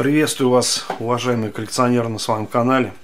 Приветствую вас, уважаемые коллекционеры, на своем канале.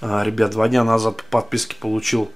А, ребят, два дня назад по подписке получил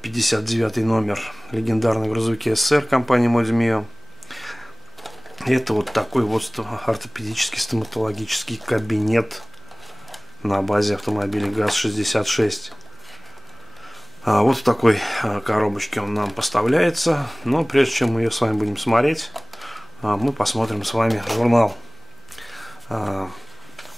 59 а, номер легендарной грузовики СССР компании Модзмио. Это вот такой вот ортопедический стоматологический кабинет на базе автомобиля ГАЗ-66. А, вот в такой коробочке он нам поставляется. Но прежде чем мы ее с вами будем смотреть, мы посмотрим с вами журнал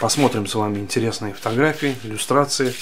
посмотрим с вами интересные фотографии, иллюстрации.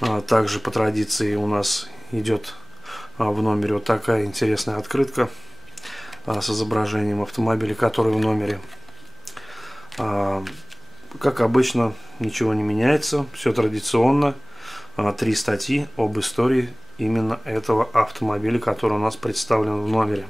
А, также по традиции у нас идет а, в номере вот такая интересная открытка с изображением автомобиля, который в номере. Как обычно, ничего не меняется, все традиционно. Три статьи об истории именно этого автомобиля, который у нас представлен в номере.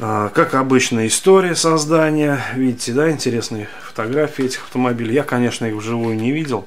А, как обычно, история создания. Видите, да, интересные фотографии этих автомобилей. Я, конечно, их вживую не видел.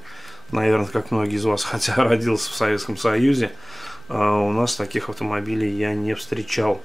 Наверное, как многие из вас, хотя родился в Советском Союзе, а, у нас таких автомобилей я не встречал.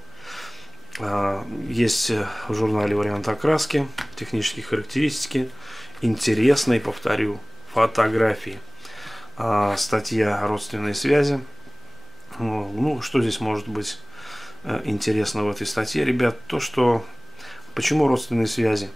А, есть в журнале вариант окраски, технические характеристики, интересные, повторю, фотографии. Статья родственной связи. Ну, что здесь может быть? Э, интересно в этой статье, ребят, то, что почему родственные связи.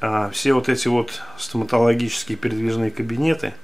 А, все вот эти вот стоматологические передвижные кабинеты,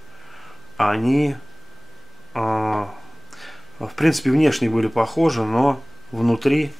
они, а, в принципе, внешне были похожи, но внутри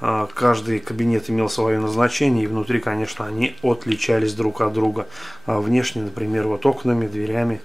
а, каждый кабинет имел свое назначение, и внутри, конечно, они отличались друг от друга. Внешне, например, вот окнами, дверями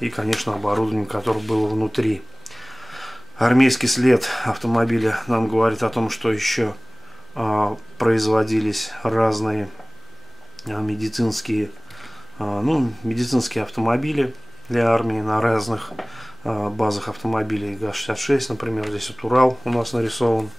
и, конечно, оборудованием, которое было внутри. Армейский след автомобиля нам говорит о том, что еще а, производились разные а, медицинские, а, ну, медицинские автомобили для армии на разных базах автомобилей ГАЗ-66, например, здесь вот Урал у нас нарисован,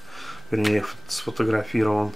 вернее сфотографирован.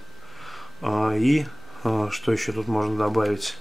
И что еще тут можно добавить?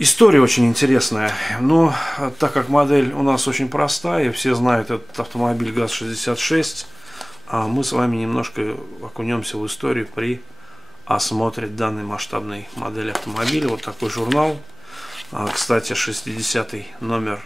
История очень интересная, но так как модель у нас очень простая, все знают этот автомобиль ГАЗ-66, а мы с вами немножко окунемся в историю при осмотре данной масштабной модели автомобиля. Вот такой журнал. А, кстати, 60 номер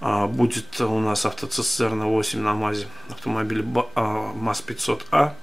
а, будет у нас автоцистерна 8 на МАЗе автомобиль МАЗ-500А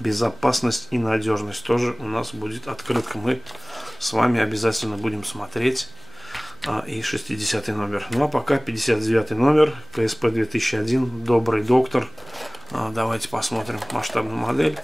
безопасность и надежность тоже у нас будет открытка. Мы с вами обязательно будем смотреть а, и 60 номер. Ну а пока 59 номер, КСП 2001, добрый доктор. А, давайте посмотрим масштабную модель.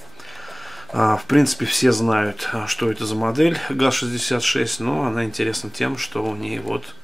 А, в принципе, все знают, а, что это за модель ГАЗ-66, но она интересна тем, что у нее вот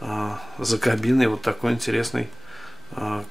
а, за кабиной вот такой интересный а,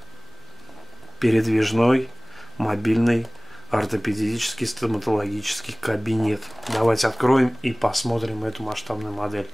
передвижной мобильный ортопедический стоматологический кабинет. Давайте откроем и посмотрим эту масштабную модель.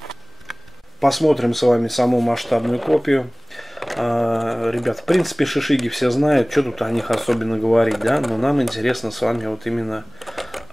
Посмотрим с вами саму масштабную копию. А, ребят, в принципе, шишиги все знают, что тут о них особенно говорить, да, но нам интересно с вами вот именно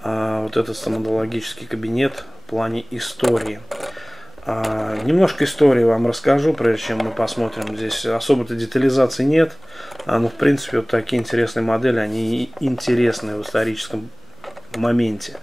а, вот этот стоматологический кабинет в плане истории. А, немножко истории вам расскажу, прежде чем мы посмотрим. Здесь особо-то детализации нет. А, но, в принципе, вот такие интересные модели, они интересны в историческом моменте.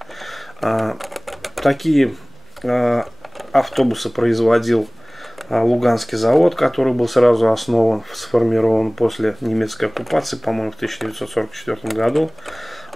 А, такие автобусы производил Луганский завод, который был сразу основан, сформирован после немецкой оккупации, по-моему, в 1944 году.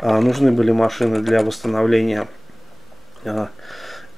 Нужны были машины для восстановления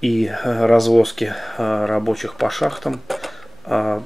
и э, развозки э, рабочих по шахтам. А,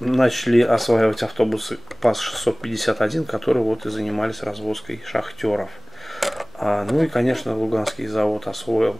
начали осваивать автобусы ПАЗ-651, которые вот и занимались развозкой шахтеров. А, ну и, конечно, Луганский завод освоил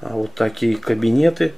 а, вот такие кабинеты.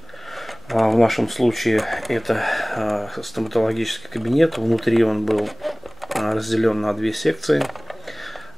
В нашем случае это стоматологический кабинет. Внутри он был разделен на две секции.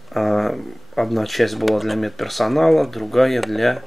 Одна часть была для медперсонала, другая для а,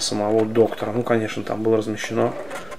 самого доктора. Ну, конечно, там было размещено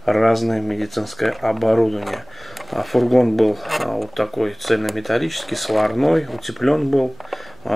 разное медицинское оборудование. А, фургон был а, вот такой цельнометаллический, сварной, утеплен был.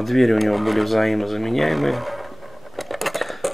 Двери у него были взаимозаменяемые.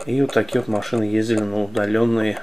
И вот такие вот машины ездили на удаленные,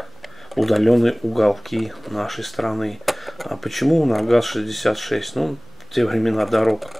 удаленные уголки нашей страны. А почему на ГАЗ-66? Ну, в те времена дорог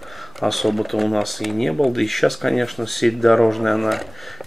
особо-то у нас и не было. Да и сейчас, конечно, сеть дорожная, она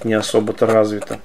не особо-то развита.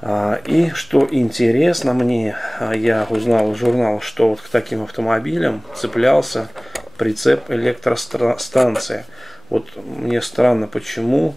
А, и что интересно мне, а, я узнал из журнала, что вот к таким автомобилям цеплялся прицеп электростанция. Вот мне странно, почему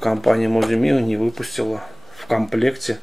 компания Mozimio не выпустила в комплекте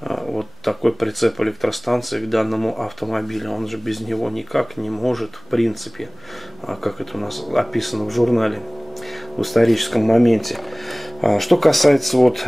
вот такой прицеп электростанции к данному автомобилю. Он же без него никак не может, в принципе, как это у нас описано в журнале, в историческом моменте. Что касается вот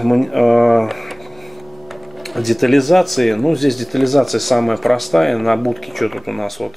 детализации, ну здесь детализация самая простая. На будке что тут у нас вот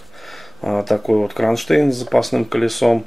такой вот кронштейн с запасным колесом,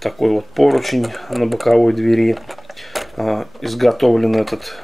такой вот поручень на боковой двери. Изготовлен этот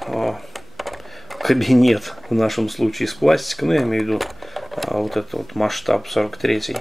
кабинет в нашем случае из пластика, ну я имею в виду а, вот этот вот масштаб 43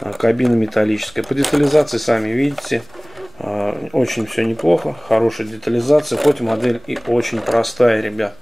а, кабина металлическая. По детализации сами видите, а, очень все неплохо, хорошая детализация, хоть модель и очень простая, ребят.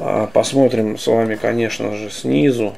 А, посмотрим с вами, конечно же, снизу.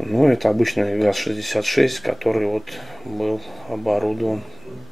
Ну, это обычный ГАЗ-66, который вот был оборудован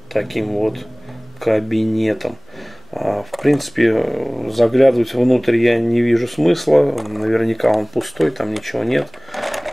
таким вот кабинетом. А, в принципе, заглядывать внутрь я не вижу смысла. Наверняка он пустой, там ничего нет.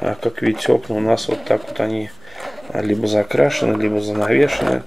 А, как видите, окна у нас вот так вот они либо закрашены, либо занавешены.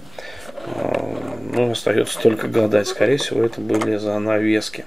Ну, остается только гадать. Скорее всего, это были занавески.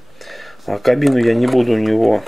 Кабину я не буду у него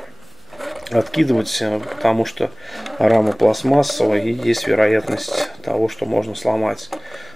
откидывать, потому что рама пластмассовая и есть вероятность того, что можно сломать.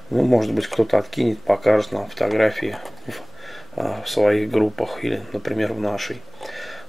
Ну, может быть, кто-то откинет, покажет нам фотографии а, в своих группах или, например, в нашей.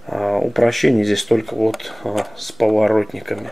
А, упрощение здесь только вот а, с поворотниками.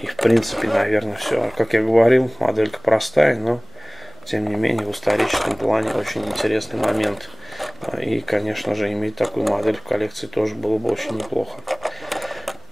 И в принципе, наверное, все. Как я говорил, моделька простая, но тем не менее в историческом плане очень интересный момент. И, конечно же, иметь такую модель в коллекции тоже было бы очень неплохо.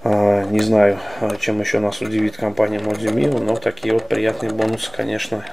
Не знаю, чем еще нас удивит компания Modimio, но такие вот приятные бонусы, конечно,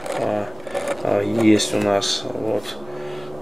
есть у нас. Вот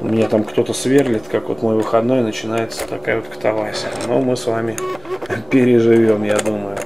у меня там кто-то сверлит, как вот мой выходной, начинается такая вот катавасия. Но мы с вами переживем, я думаю.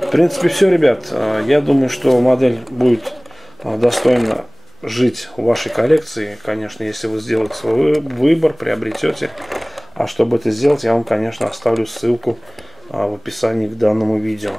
В принципе, все, ребят. А, я думаю, что модель будет а, достойно жить в вашей коллекции. Конечно, если вы сделаете свой выбор, приобретете. А чтобы это сделать, я вам, конечно, оставлю ссылку а, в описании к данному видео.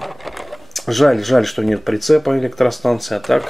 Жаль, жаль, что нет прицепа электростанции, а так,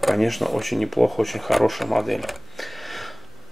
конечно, очень неплохо, очень хорошая модель.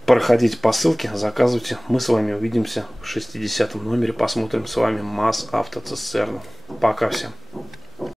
Проходите по ссылке, заказывайте. Мы с вами увидимся в 60 номере. Посмотрим с вами МАЗ Автоцистерну. Пока всем.